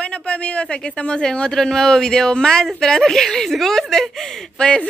Bueno pues amigos, aquí estamos en otro nuevo video más, esperando que les guste. Pues...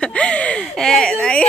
eh,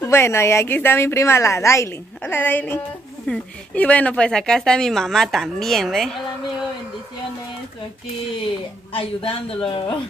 bueno, y aquí está mi prima la Daily. Hola Daily. Y bueno, pues acá está mi mamá también, ¿ve? Hola amigos, bendiciones. Aquí ayudándolo.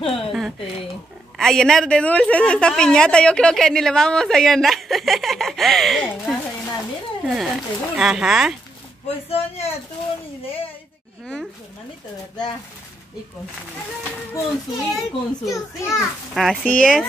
Este, A llenar de dulces esta piñata, yo creo que ni le vamos a llenar. bien, a llenar. Mira, dulce. Ajá. Pues Sonia tuvo una idea, dice que con su hermanito, ¿verdad? Y con su, con su, con sus hijos. Así es.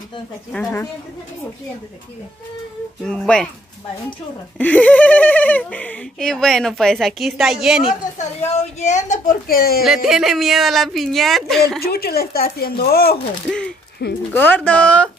Entonces aquí está, siéntese, mijo, siéntese aquí. ve. Bueno. Va, un churro. Y bueno, pues aquí está Jenny. El gordo salió huyendo porque Le tiene miedo a la piñata. el chucho le está haciendo ojo. Gordo.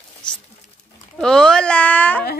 Hola.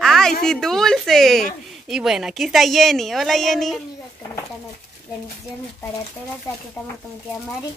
Ay, sí, dulce. Y bueno, aquí está Jenny. Hola, Jenny. amigos, ¿cómo? Bendiciones para todos. Aquí estamos con mi tía Mari.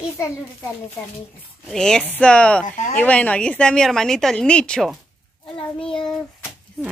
Y saludos a los amigos. Eso. Y bueno, aquí está mi hermanito, el Nicho. Hola amigos.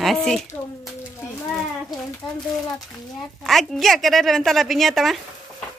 Así. Estoy con mi mamá reventando una piñata. Ah, ya, ¿querés reventar la piñata, ma?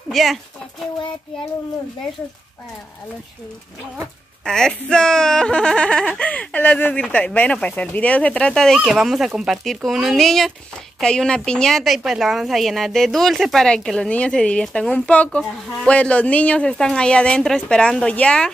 Ya. Y aquí voy a tirar unos besos para los chicos. Eso. A los suscriptores. Bueno, pues el video se trata de que vamos a compartir con unos niños, que hay una piñata y pues la vamos a llenar de dulce para que los niños se diviertan un poco. Pues los niños están allá adentro esperando ya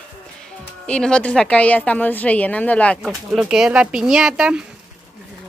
y nosotros acá ya estamos rellenando la, lo que es la piñata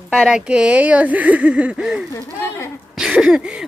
para que ellos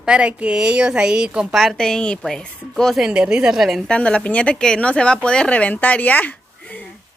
para que ellos ahí comparten y pues gocen de risas reventando la piñata que no se va a poder reventar ya.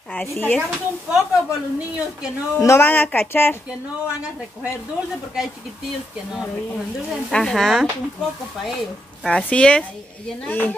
Así y es. sacamos un poco por los niños que no, No van a cachar. que no van a recoger dulce porque hay chiquitillos que no recogen dulce, entonces Ajá. un poco para ellos. Así es. Ahí, Y- el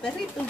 perrito.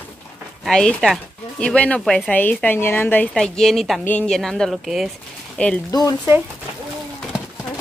Ahí está. Y bueno, pues ahí están llenando, ahí está Jenny también llenando lo que es el dulce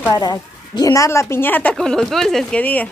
para llenar la piñata con los dulces, que diga.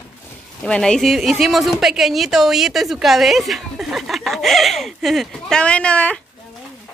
Y bueno, ahí hicimos un pequeñito hoyito en su cabeza. Está bueno, va.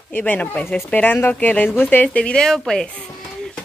Y bueno, pues esperando que les guste este video, pues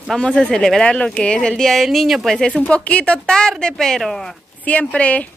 vamos a celebrar lo que es el Día del Niño. Pues es un poquito tarde, pero siempre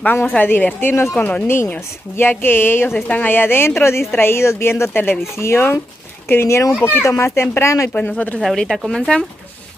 vamos a divertirnos con los niños, ya que ellos están allá adentro distraídos viendo televisión, que vinieron un poquito más temprano y pues nosotros ahorita comenzamos.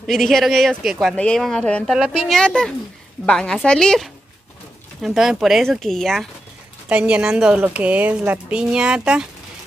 Y dijeron ellos que cuando ya iban a reventar la piñata, van a salir. Entonces por eso que ya están llenando lo que es la piñata.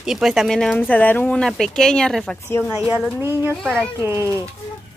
Y pues también le vamos a dar una pequeña refacción ahí a los niños para que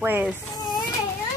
pues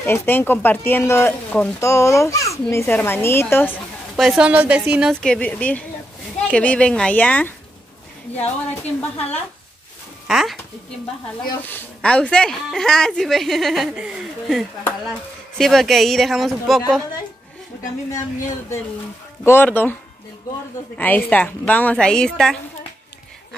estén compartiendo con todos mis hermanitos. Pues son los vecinos que, vi- vi- que viven allá. Y ahora, ¿quién va a jalar? ¿Ah? ¿Y quién va a jalar? ¿A usted? Ah, sí, ve. Pues, sí, porque ahí dejamos un poco Porque a mí me da miedo del, gordo. del gordo. Ahí está, vamos, ahí está.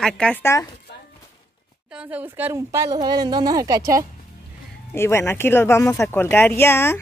Acá está. Vamos a buscar un palo, a ver en dónde vamos a cachar. Y bueno, aquí los vamos a colgar ya.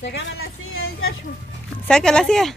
Se gana la silla, gacho. Saca la silla.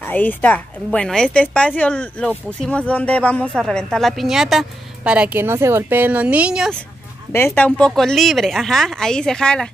Ahí está. Bueno, este espacio lo pusimos donde vamos a reventar la piñata para que no se golpeen los niños. Ve, está un poco libre. Ajá, ahí se jala.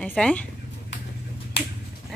Ahí está, ¿eh?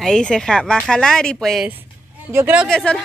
Ahí se ja- va a jalar y pues yo creo que solo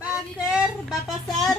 Va a ser, va a pasar.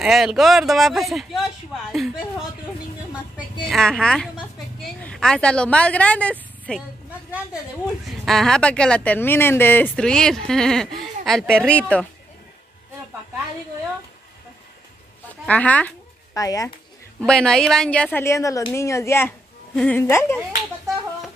El gordo va a pasar. Joshua, después otros niños más pequeños. Ajá. Niños más pequeños, Hasta los más grandes. se- el más grande de último. Ajá, para que la terminen de destruir al perrito. Pero para acá, digo yo. Ajá, para allá. Bueno, ahí van ya saliendo los niños ya. Salgan. Vamos.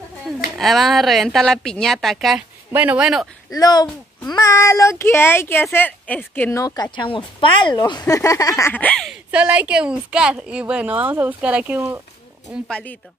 Ah, Vamos a reventar la piñata acá. Bueno, bueno, lo malo que hay que hacer es que no cachamos palo. Solo hay que buscar. Y bueno, vamos a buscar aquí un, un palito.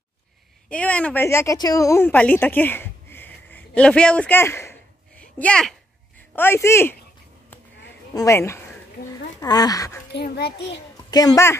Y bueno, pues ya caché un palito aquí. Lo fui a buscar. Ya. Hoy sí. Bueno. Ah, ¿Quién va? ¿Quién va?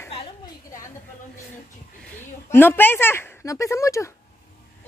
No pesa, no pesa mucho.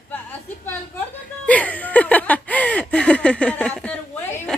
Pa- Así para el gordo no, no, va. para hacer hueco.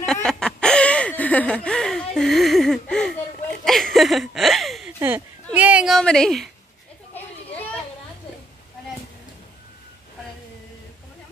Bien, hombre.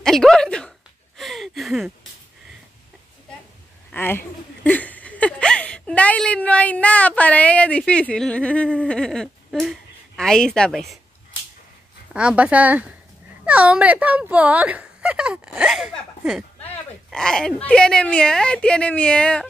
El gordo. Ay. Daily no hay nada para ella difícil. Ahí está, pues. Vamos a pasar. No, hombre, tampoco. Ay, tiene miedo, tiene miedo.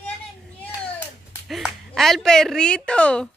Al perrito.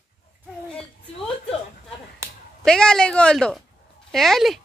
El susto. Pégale, Goldo. Pégale.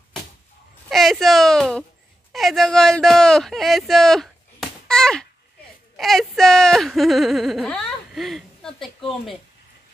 Eso. Eso, Goldo. Eso. ¡Ah! Eso. Ah, no te come.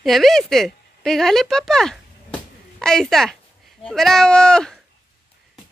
¿Ya viste? Pégale, papá. Ahí está. Bravo.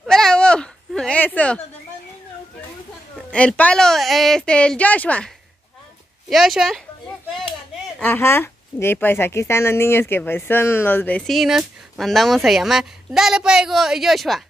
Bravo. Eso. El palo, este, el Joshua. Joshua. Ajá. Y pues aquí están los niños que pues son los vecinos. Mandamos a llamar. Dale pues, Joshua.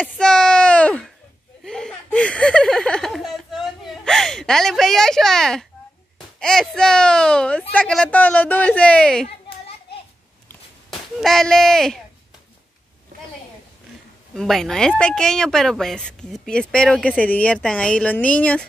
Eso. Dale pues, Joshua. Eso. Sácale todos los dulces. Dale. Bueno, es pequeño, pero pues espero que se diviertan ahí los niños.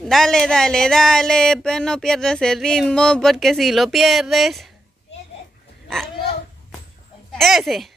Dale, dale, dale, pero no pierdas el ritmo porque si lo pierdes... Ah, ese.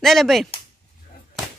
Dale, pues.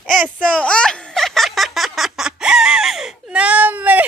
Eso. ¡Ah! No, hombre.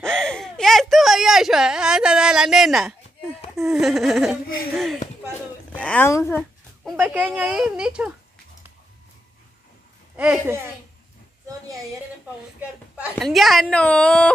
Ya estuvo Joshua. Vamos a dar a la nena. Vamos a... Pequeño ahí, nicho. Ese. Sonia, y eres para buscar pan. Ya no.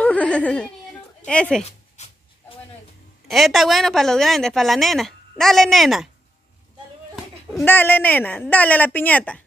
Ese. Está bueno para los grandes, para la nena. Dale, nena. Dale, nena. Dale a la piñata.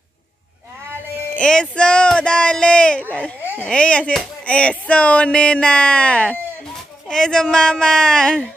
Dale. Eso, dale. Ella sí. Eso, nena. Eso, mamá.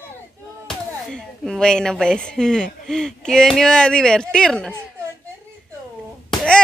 Bueno, pues. Que venido a divertirnos.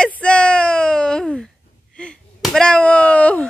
Eso. Bravo.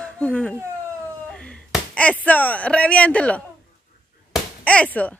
Eso, reviéntelo. Eso.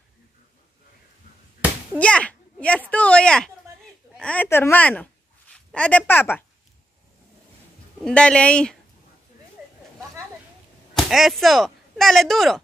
Ya, ya estuvo ya. Ah, tu hermano. Dale, papa. Dale ahí. Eso. Dale duro.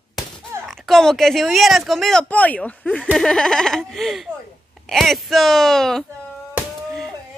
Como que si hubieras comido pollo. Eso.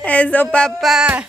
Eso, papá.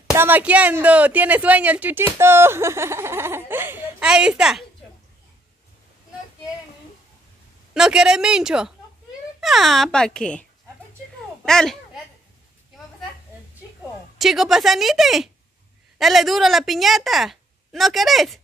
Está maquiando. Tiene sueño el chuchito. Ahí está. ¿No quiere mincho? Ah, ¿para qué? A ver, chico. Dale. El chico. Chico, pasanite. Dale duro a la piñata. ¿No querés?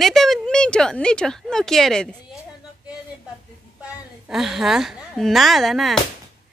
Nite, mincho, nicho, no quiere. Y no quiere participar Ajá, nada, nada.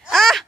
¡Ah!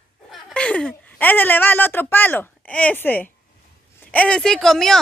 Ese le va al otro palo. Ese. Ese sí comió.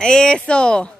Eso.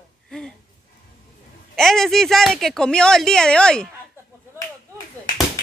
Ese sí sabe que comió el día de hoy.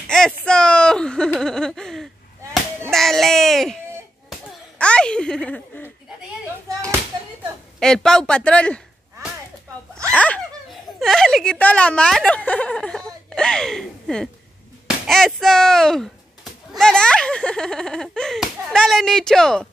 Eso. Dale. ¡Ay! El Pau Patrol. Ah, ese Pau. Pau. ¡Ah! Le quitó mano. Eso. Ah. Dale, Nicho.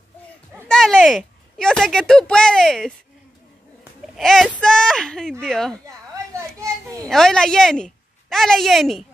Dale. Yo sé que tú puedes. Eso. Ay, Dios. Ya, oiga, Jenny. Hoy la Jenny. Dale, Jenny.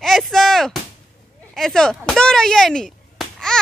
Eso. Eso. Duro, Jenny.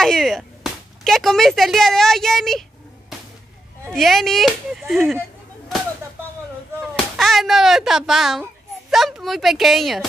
Ay, Dios. ¿Qué comiste el día de hoy, Jenny? Jenny. No lo tapamos los ojos. Ah, no lo tapamos. Son muy pequeños.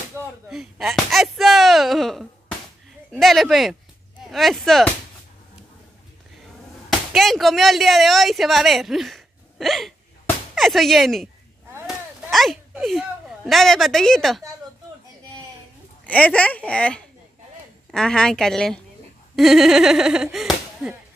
Ah, Eso. Dale, pues. Eso. ¿Quién comió el día de hoy? Se va a ver. Eso, Jenny. Ay. Dale el dulces. ¿Ese? Eh. Ajá, Kalel.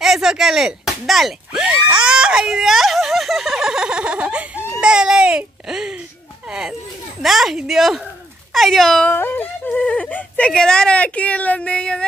Eso, Kalel. Dale. ¡Ay, Dios! Dale. ¡Ay, Dios! ¡Ay, Dios! Se quedaron aquí los niños.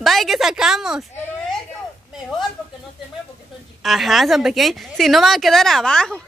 Vaya que sacamos. Pero eso, mejor porque no se mueve porque son chicos. Ajá, son pequeños. Si no van a quedar abajo.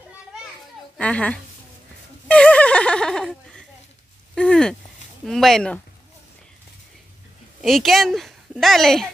Ajá. Bueno. ¿Y quién? Dale.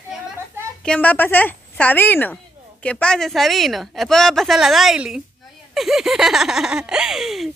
¿Quién va a pasar? Sabino. Que pase Sabino. Después va a pasar la Daily.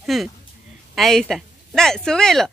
Ahí está. Dale, súbelo.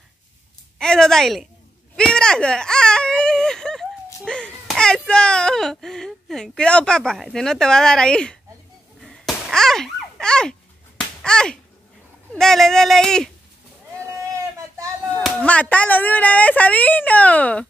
Eso, Daily. Vibrazo. ¡Ay! Eso. Cuidado, papá. Si no te va a dar ahí. ¡Ay! ¡Ay! ¡Ay! Dale, dale ahí. ¡Mátalo de una vez, Sabino!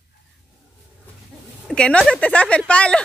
Que no se te zafe el palo.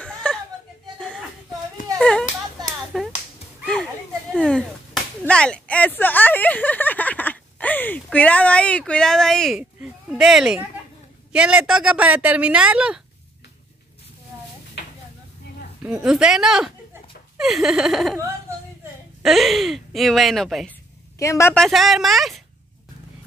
Dale, eso. Ay. Cuidado ahí, cuidado ahí. Dele. ¿Quién le toca para terminarlo? ¿Usted no? Y bueno, pues. ¿Quién va a pasar más?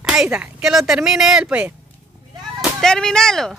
Ahí está. Que lo termine él, pues. Terminalo.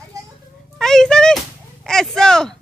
Ahí está, Eso.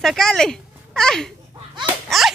Sacale. ¡Ay! ¡Ay,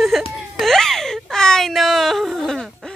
I know.